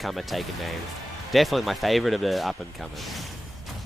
up-and-comer taken names. Definitely my favorite of the up-and-comers.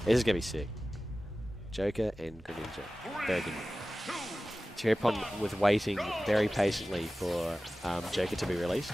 This is going to be sick. Joker and Greninja. Very good. Churropon was waiting very patiently for um, Joker to be released.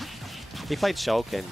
He played Shulk and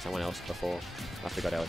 someone else before. I forgot how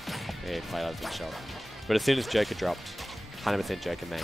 he played other than Shulk. But as soon as Joker dropped, 100% Joker main.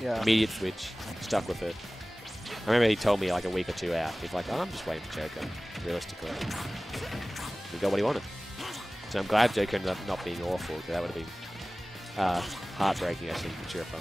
Yeah. Immediate switch, stuck with it. I remember he told me like a week or two out, he's like, oh, I'm just waiting for Joker, realistically. He got what he wanted. So I'm glad Joker ended up not being awful, because that would have been uh, heartbreaking, I think, for Churropon.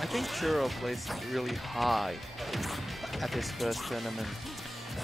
I think Churro plays really high at his first tournament.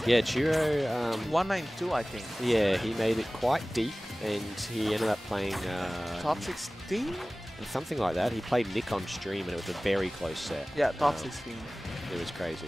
Yeah, Chiro, um, 192, I think. yeah, he made it quite deep, and he ended up playing uh, Top 16? something like that. He played Nick on stream, and it was a very close set. Yeah, top Uh, 16. It was crazy.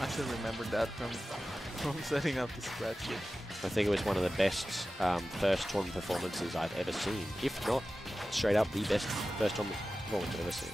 I should remember that from from setting up the spreadsheet. I think it was one of the best um, first tournament performances I've ever seen. If not, straight up the best first tournament performance I've ever seen.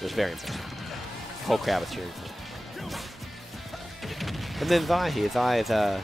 It was very impressive. Whole crowd was cheering for him. And then Vi here. Vi is uh,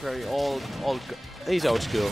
Very old, old. he's old school,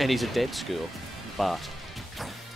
and he's a dead school, but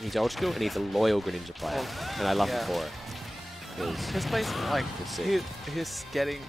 he's old school and he's a loyal Greninja player, and I love Yeah. him for it. His place, like he, he's getting.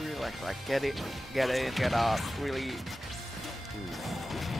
Really like like get it, get in, get out. Really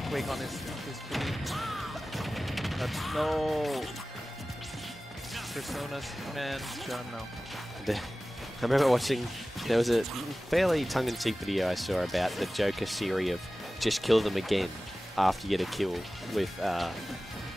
quick on his his feet. But no. Personas, man, know. The- I remember watching, there was a fairly tongue-in-cheek video I saw about the Joker series of just kill them again after you get a kill with uh,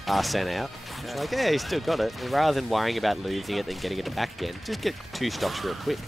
Arsene out. Yeah. like, yeah, he's still got it. And rather than worrying about losing it and getting it back again, just get two stocks real quick.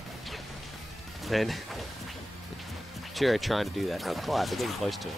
And Chiro trying to do that. Not quite, but getting close to it.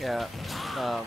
Yeah. Um,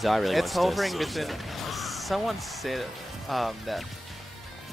Zai really it's hovering between. Someone said um, that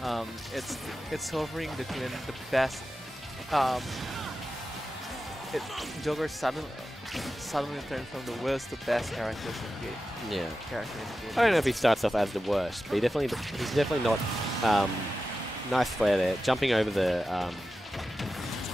um, it's it's hovering between the best. Um, it, Joker suddenly suddenly turned from the worst to best characters in the game. Yeah. Character in the game. I don't know if he starts off as the worst, but he definitely he's definitely not um, nice flare there, jumping over the um,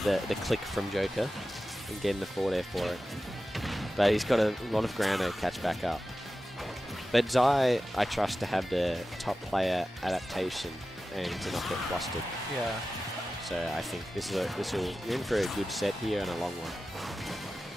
the the click from Joker and getting the forward air for it. But he's got a lot of ground to catch back up. But Zai, I trust to have the top player adaptation and to not get flustered. Yeah. So I think this is a this will you're in for a good set here and a long one.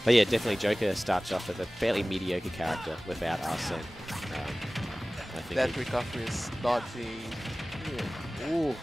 But yeah, definitely Joker starts off as a fairly mediocre character without Arsene. Um, I think That recovery is dodgy. Ooh.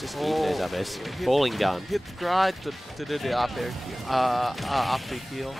Just eating those Oh, up airs. hit- Falling down. Hit right to, to do the up air. Uh, uh, up air kill.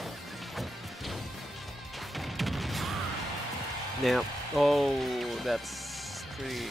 Now, Oh, that's pretty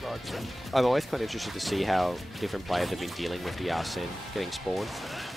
dodgy. I'm always quite interested to see how different players have been dealing with the Arsene getting spawned.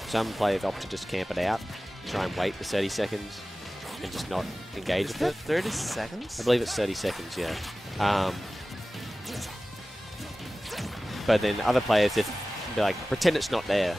Some players opt to just camp it out, try and wait the 30 seconds, and just not engage Is with it. 30 seconds? I believe it's 30 seconds, yeah. Um, but then other players just be like, pretend it's not there,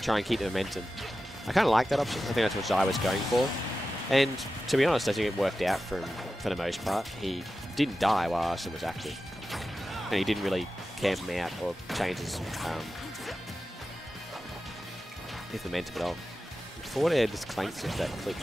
try and keep the momentum. I kind of like that option. I think that's what Zai was going for. And to be honest, I think it worked out for him for the most part. He didn't die while Arsene was active. And he didn't really camp him out or change his, um, his momentum at all. Forward air just clanks with that click.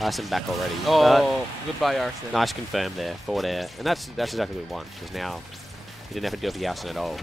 Arsene back already. but- Oh, goodbye, Arsene. Nice confirm there, forward air. And that's that's exactly what we want, because now he didn't have to deal with the Arsene at all.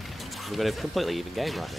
We've got a completely even game right now.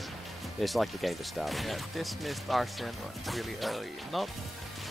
It's like the game just started. Yeah, dismissed Arsene really early. Nope,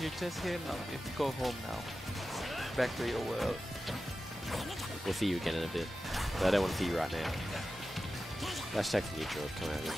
you're just here now. You go home now. Back to your world. We'll see you again in a bit. But I don't want to see you right now. Let's take the neutral, come out it.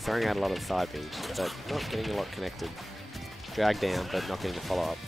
Throwing out a lot of side beams, but not getting a lot connected. Drag down, but not getting the follow-up.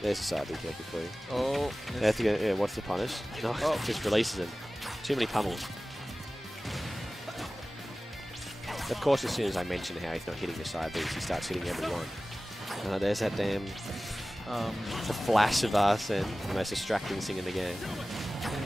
There's a side beam kill quickly. Oh, They have to go, yeah, what's the punish? No, Oh. just releases him. Too many pummels. Of course, as soon as I mention how he's not hitting the side beats, he starts hitting everyone. Uh, there's that damn um, the flash of us and the most distracting thing in the game.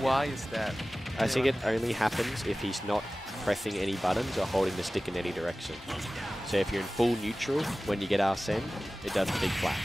why is that? I think it only happens if he's not pressing any buttons or holding the stick in any direction. So if you're in full neutral, when you get Arsene, it does a big flash.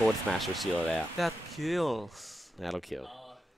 Forward smash will seal it out. That kills. That'll kill.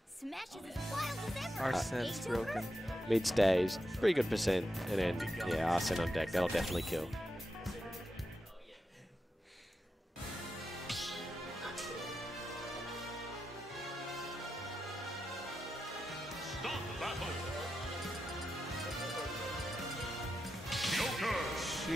Smashes as wild as ever. Arsene's broken. Mid stays, pretty good percent, and then yeah, Arsene on deck. That'll definitely kill.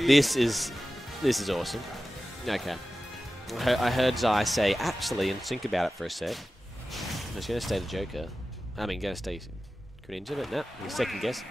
This is this is awesome. Okay. I heard, Zai say, actually, and think about it for a sec. I was going to stay the Joker. I mean, going to stay Greninja, but no, no, second guess.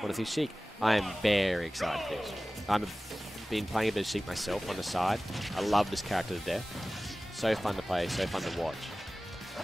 What is his Sheik? I am very excited for this. I've been playing a bit of Sheik myself on the side. I love this character to death. So fun to play, so fun to watch.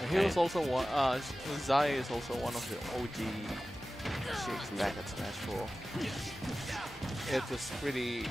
He was also one. Uh, Zai is also one of the OG Sheiks back at Smash 4. It was pretty.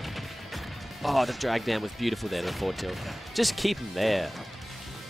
Oh, the drag down was beautiful there, to the forward tilt. Just keep him there.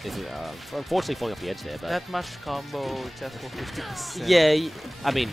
Is it, uh, unfortunately falling off the edge there, but... That much combo just for 50%. yeah, I mean,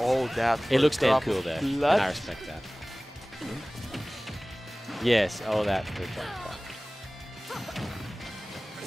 All that. it looks damn cool there, and I respect that. Yes, all that. stuff.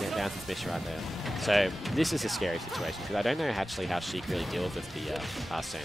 Yeah, bounce and smash right there. So this is a scary situation because I don't know actually how Sheik really deals with the uh, Arsene.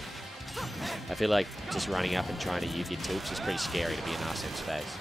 I feel like just running up and trying to use your tilts is pretty scary to be in Arsene's face.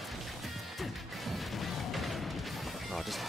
Oh, just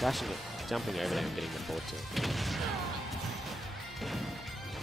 dashing it, jumping over there and getting the forward tilt.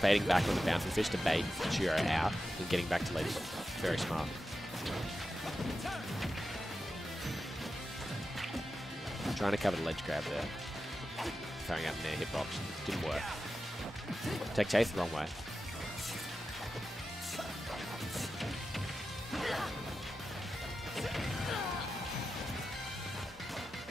Fading back on the bouncing fish to bait Chiro out and getting back to ledge. Very smart. Trying to cover the ledge grab there. Throwing an air hitbox. Didn't work. Take chase the wrong way.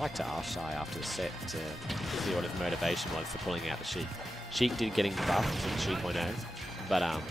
Like to ask Shy after the set to see what his motivation was for pulling out the Sheik. Sheik did getting buffed in 2.0, but um,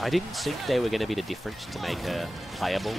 I didn't think they were going to be the difference to make her playable.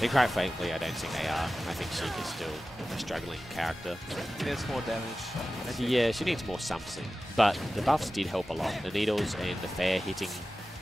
And quite frankly, I don't think they are. I think Sheik is still a struggling character. It needs more damage. Yeah, she needs more something. But the buffs did help a lot. The needles and the fair hitting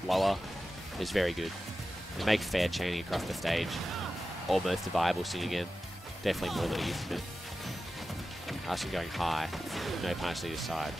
lower is very good. They make fair chaining across the stage almost a viable thing again. Definitely more than it used to be. Going high. No punish to either side.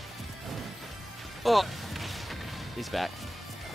Oh! He's back.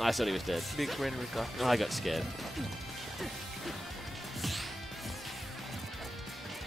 I thought he was dead. Big brain recovery. I got scared.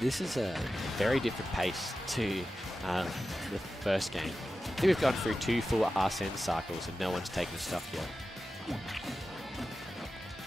This is a very different pace to um, the first game. I think we've gone through two full Arsene cycles and no one's taken the stuff yet.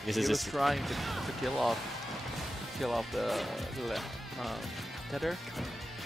This he is was just, trying to, to kill off, kill off the, the le- um, tether.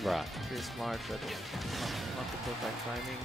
right. Pretty smart, but not, not the perfect timing.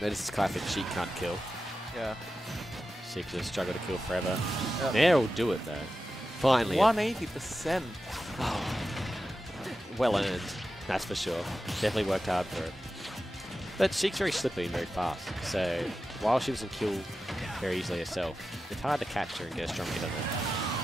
This is classic. She can't kill. Yeah. She just struggle to kill forever. Yep. Nair will do it though. Finally, 180%. Oh. well earned. That's for sure. Definitely worked hard for it. But Sheik's very slippery and very fast. So while she doesn't kill very easily herself, it's hard to catch her and get a strong hit on her.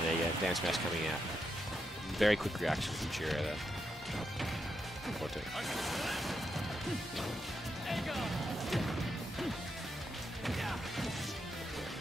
And there you go, down smash coming out. Very quick reaction from Chiro there. Or two.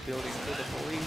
Building to the bully.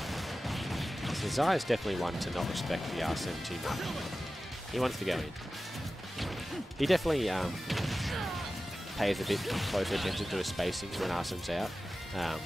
So definitely one to not respect the Arsene too much. He wants to go in. He definitely um, pays a bit closer attention to his spacings when Arsene's out. Um,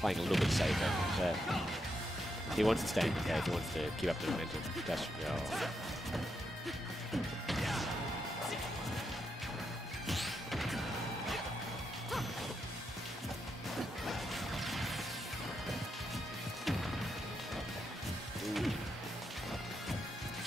playing a little bit safer. But he wants to stay cave. He wants to keep up the momentum. That's, oh.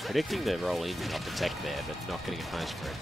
Predicting the roll in off the tech there, but not getting a punish for it.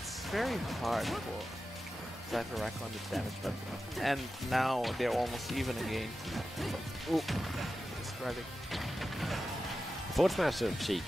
It's very hard for To rack on the damage, but and now they're almost even again. Ooh, describing. Forward smash of Sheik.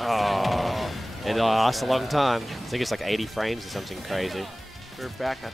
Oh. It lasts a long time. I think it's like 80 frames or something crazy. We're back at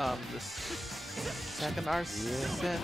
um the second Arsene,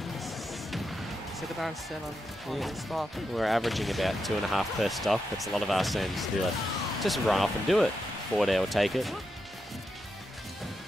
second Arsene on, on Yeah. the stock. We're averaging about two and a half per stock. That's a lot of Arsene's to do it. Just run off and do it. Forward air will take it.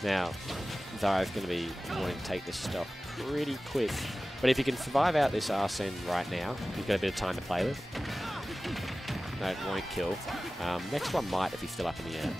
Now, Zara's going to be wanting to take this stock pretty quick. But if you can survive out this Arsene right now, you've got a bit of time to play with. No, it won't kill. Um, next one might if he's still up in the air.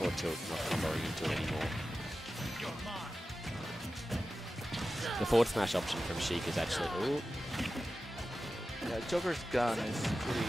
Or tilt, not comboing into it anymore. The forward smash option from Sheik is actually... Ooh, Yeah, Joker's gun is pretty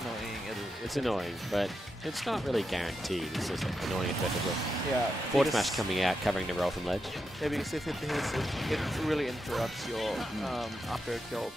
annoying. It, it's annoying, but it's not really guaranteed. It's just annoying effectively. yeah, Forward smash coming out, covering the roll from ledge. Yeah, because if it hits, it, it really interrupts your um, after kill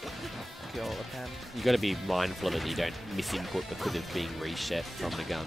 kill attempt. you got to be mindful of it. You don't miss input because of being reset from the gun.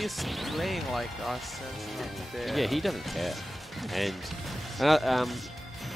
He's playing like there. Yeah, he doesn't care. And uh, um,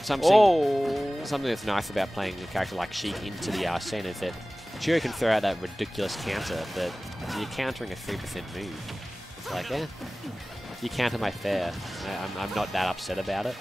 something Oh, something that's nice about playing a character like Sheik into the Arsene is that Chiro can throw out that ridiculous counter, but you're countering a three percent move. It's like, eh, you counter my fair. I, I'm, I'm not that upset about it.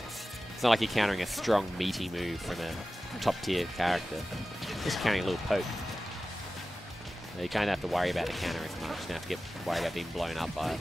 It's not like you're countering a strong, meaty move from a top tier character. Just countering a little poke. You kind of have to worry about the counter as much. You don't have to get worried about being blown up by it.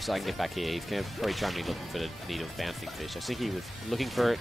So I can get back here. He's going to probably try be looking for the needle bouncing fish. I think he was looking for it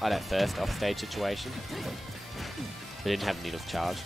at that first offstage situation. They didn't have needles charged.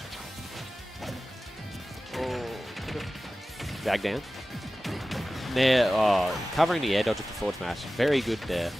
oh, Drag down. There, oh, covering the air dodge with the forward smash. Very good there.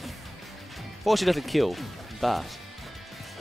Fortunately doesn't kill, but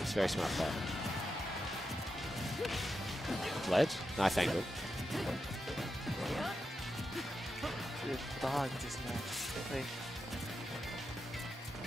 it's very smart play. Ledge. Nice angle. good dodge this match. Like,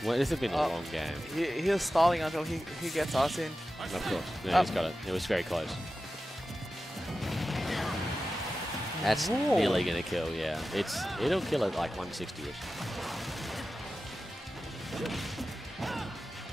Well, this has been a Oh. long game. he, he's stalling until he, he gets Arsene. Of course. No, Oh. he's got it. It was very close. That's Whoa. nearly gonna kill, yeah. It's it'll kill at like 160ish.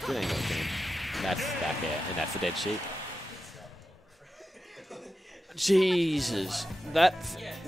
Good angle again. That's back air, and that's the dead sheep. Jesus, That,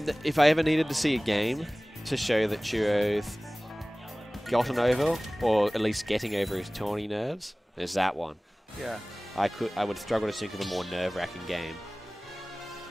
th if I ever needed to see a game to show that Churro's gotten over, or at least getting over his tawny nerves, there's that one. Yeah. I could I would struggle to think of a more nerve-wracking game.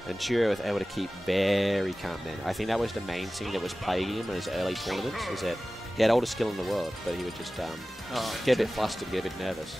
And Churo was able to keep very calm then. I think that was the main thing that was plaguing him in his early tournaments, is that he had all the skill in the world, but he would just um, Oh, get a bit flustered, get a bit nervous.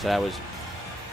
So that was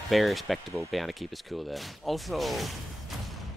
very respectable, being able to keep his cool there. also,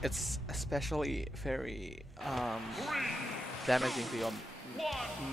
it's especially very um, damaging to your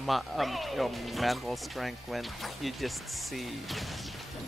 ma- um, your mental strength when you just see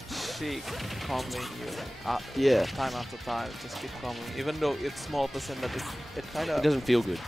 Sheik comboing you uh, Yeah. time after time, just keep comboing, even though it's small percent, but it, it kind It of doesn't feel good.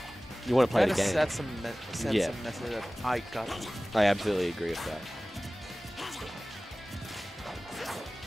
You want to play the game. sets a me- Yeah. that I got. I absolutely agree with that.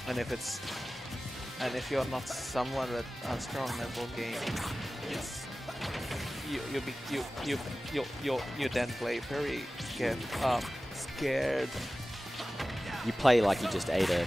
And if it's and if you're not someone with a strong mental game, it's you you be, you you you you you then play very get um scared. You play like you just ate a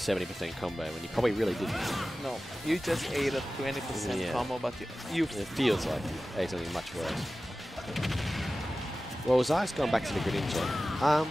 70% combo when you probably really didn't. No, you just ate a 20% Yeah. combo, but you you It feels like you ate something much worse. Well, Zai's gone back to the Greninja. Um,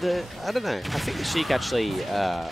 the I don't know. I think the Sheik actually uh,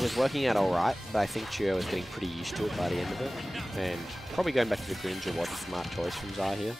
was working out all right, but I think Chio was getting pretty used to it by the end of it, and probably going back to the Greninja was a smart choice from Zai here.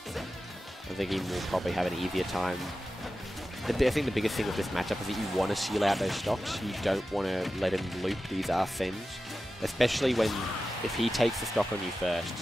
I think he will probably have an easier time. The, I think the biggest thing with this matchup is that you want to seal out those stocks. You don't want to let him loop these Arsens, especially when if he takes the stock on you first.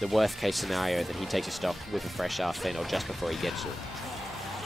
The worst case scenario is that he takes a stock with a fresh Arsene or just before he gets it,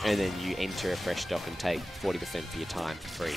and then you enter a fresh stock and take 40% for your time for free.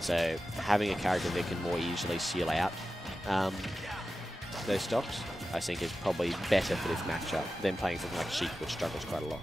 So having a character that can more easily seal out um, those stocks, I think is probably better for this matchup than playing something like Sheik, which struggles quite a lot.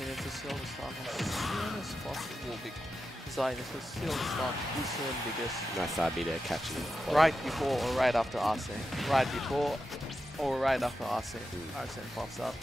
You need to seal the stock as soon as possible. Be Zai needs to seal the stock soon because Nice RB to catch right before or right after Arsene, right before or right after Arsene. Arsene hmm. pops up.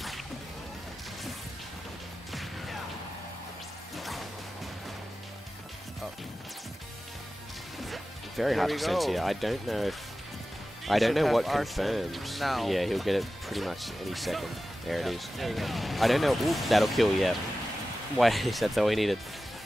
Oh. Very hard to sense here. I don't know if I don't know what confirms. now. Yeah, he'll get it pretty much any second. There it is. There. I don't know. Ooh, that'll kill. Yeah. Wait, that's all we needed.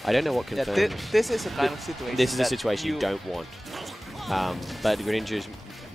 I don't know what Yeah, thi- this is a kind of situation. this is a situation you, you don't want. Um, but is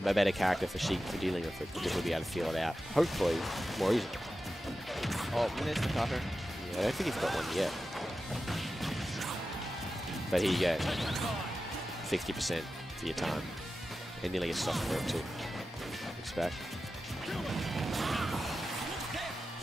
a better character for Sheik for dealing with it because he'll be able to feel it out. Hopefully, more easily. Oh, missed the counter. Yeah, I don't think he's got one yet. But here you go. 60% for your time. And nearly a soft for it too. Expect.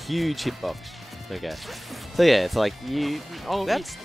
Huge hitbox. Okay. So yeah, it's like you. Oh, That's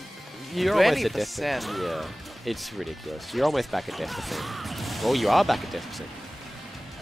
you, you're almost at death 20%. percent. Yeah, it's ridiculous. You're almost back at death percent. Well, you are back at death percent.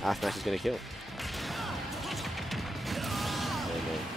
Half is gonna kill.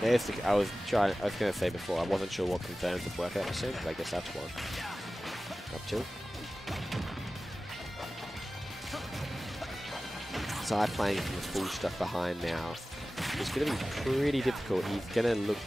There's the, I was trying. I was gonna say before. I wasn't sure what confirms would work at percent, but I guess that's one. Up tilt. Side playing from the full stuff behind now. It's going to be pretty difficult. He's going to look,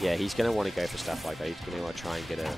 yeah, he's going to want to go for stuff like that. He's going to want to try and get a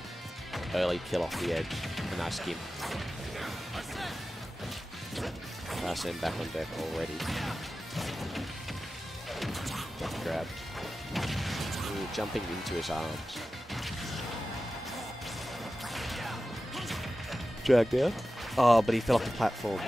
early kill off the edge. A nice skim. Arsene back on deck already. Just grab. Ooh, jumping into his arms. Drag down. Oh, but he fell off the platform.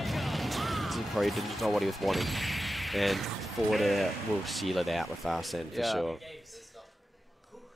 He probably didn't know what he was wanting. And Ford uh, will seal it out with Arsene for Yeah. sure.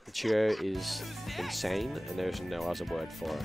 The Churro is insane, and there's no other word for it.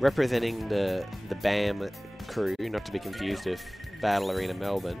Representing the the BAM crew, not to be confused with Battle Arena Melbourne.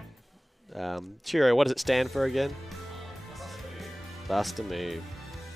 Um, Churro, what does it stand for again? Buster move.